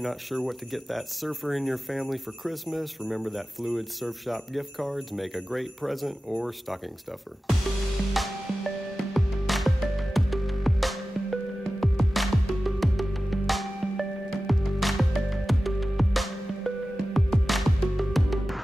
you're not sure what to get that surfer in your family for Christmas, remember that Fluid Surf Shop gift cards make a great present or stocking stuffer.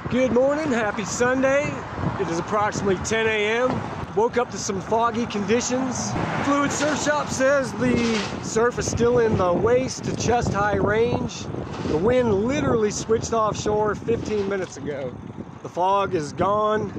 Good morning, happy Sunday. It is approximately 10 a.m. Woke up to some foggy conditions. Fluid Surf Shop says the surf is still in the waist to chest high range. The wind literally switched offshore 15 minutes ago. The fog is gone.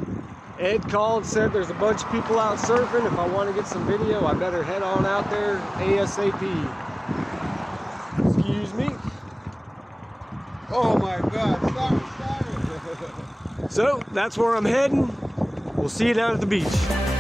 Ed called, said there's a bunch of people out surfing. If I want to get some video, I better head on out there ASAP. Excuse me. Oh my God, stop stop So that's where I'm heading. We'll see you down at the beach.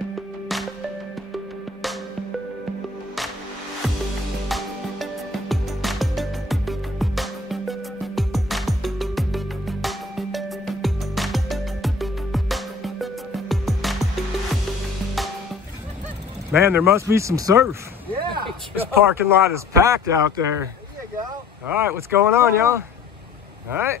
Man, there must be some surf. Yeah. This parking lot is packed out there. There you go. All right, what's going on, y'all? Uh-huh. All right.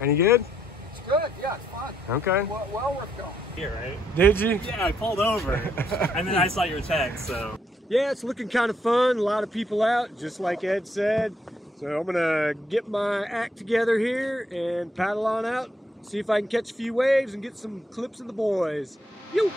Any good? It's good. Yeah, it's fun. Okay. Well, well worth going. Here, right? Did you? Yeah, I pulled over, and then I saw your text, so. Yeah, it's looking kind of fun. A lot of people out, just like Ed said. So I'm gonna get my act together here and paddle on out, see if I can catch a few waves and get some clips of the boys. Yo!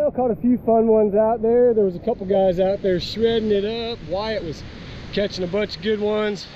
Kyle caught a few fun ones out there. There was a couple guys out there shredding it up. Wyatt was catching a bunch of good ones.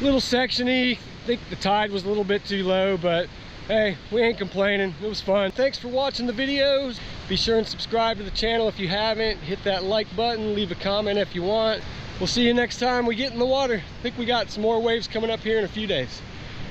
Little sectiony. I think the tide was a little bit too low, but hey, we ain't complaining. It was fun. Thanks for watching the videos. Be sure and subscribe to the channel if you haven't. Hit that like button. Leave a comment if you want. We'll see you next time we get in the water. I think we got some more waves coming up here in a few days.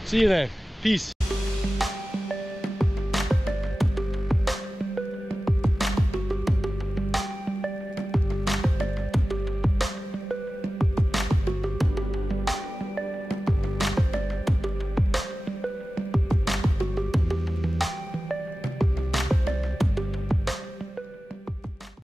See you then. Peace.